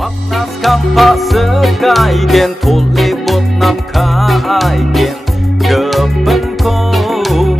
Waknas kampa sekaigen Tuli butnam kaigen Gepeng ko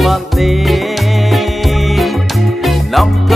mani Nampak